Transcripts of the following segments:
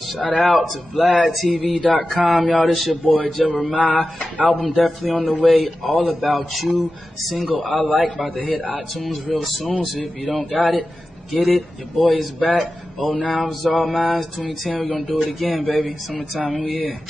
Shout out to VladTV.com, y'all. This your boy Jeremih. Album definitely on the way. All about you. Single I like about to hit iTunes real soon. So if you don't got it, get it. Your boy is back. Oh, now it's all mine. 2010. We're gonna do it again, baby. Summertime and we here.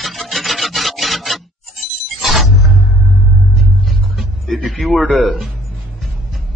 If, if you were to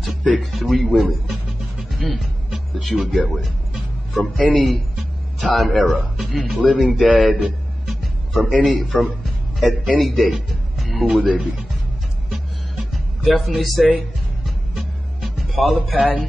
to pick three women Mm. that you would get with from any time era, Mm. living, dead, from any from at any date, Mm. who would they be? Definitely say Paula Patton.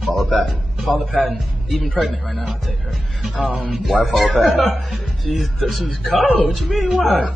Paula Patton. Paula Patton. Even pregnant right now, I'll take her. Um, Why Paula Patton? she's she's cold. What you mean? Why?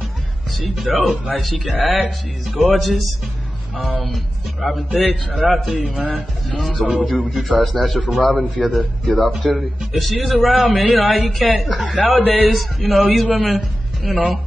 She dope. Like she can act. She's gorgeous. Um, Robin Thicke, shout out to you, man. You know, so would you would you try to snatch her from Robin if you had the get the opportunity? if she's around me, you know, you can't nowadays. You know, these women, you know,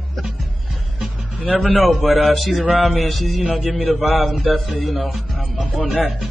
you never know. But uh, if she's around me and she's, you know, giving me the vibes, I'm definitely, you know, I'm, I'm on that.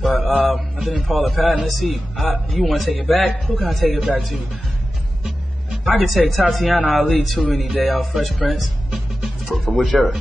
But um, other than Paula Patton, let's see. I, you want to take it back? Who can I take it back to? I could take Tatiana Ali too any day out Fresh Prince. From, from which era?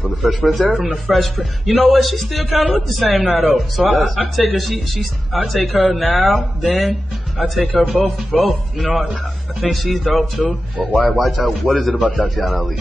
From, the Fresh Prince era? From the Fresh Prince. You know what? She still kind of look the same now though. So I, I take her. She she's. I take her now. Then I take her both. Both. You know. I, I think she's dope too. Well, why why what is it about Tatiana Ali?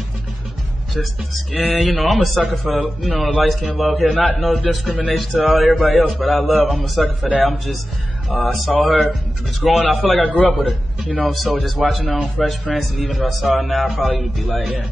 Just the skin. You know. I'm a sucker for you know light skin, long hair. Not no discrimination to all everybody else, but I love. I'm a sucker for that. I'm just. Uh, I saw her just growing. I feel like I grew up with her. You know. So just watching her on Fresh Prince, and even if I saw her now, I probably would be like, yeah,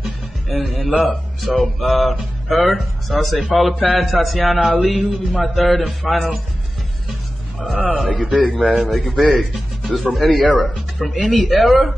in, in love. So uh, her. So I say Paula Patton, Tatiana Ali, who would be my third and final. Uh, Make it big, man. Make it big. This is from any era. from any era,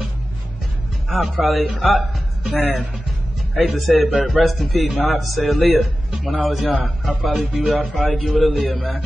I probably, I man, I hate to say it, but rest in peace, man. I have to say Aaliyah. When I was young, I'd probably be, I'd probably give it Aaliyah, man.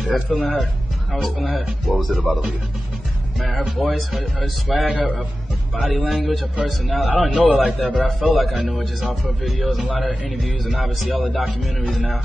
I Yeah. feeling her. I was feeling her. What was it about Aaliyah? Man, her voice, her, her swag, her, her body language, her personality. I don't know her like that, but I felt like I knew her just off her videos and a lot of her interviews and obviously all the documentaries now.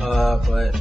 Uh, but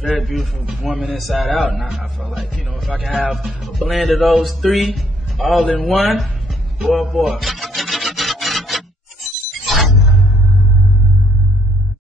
very beautiful woman inside out. And I, I felt like, you know, if I could have a blend of those three all in one, boy, boy.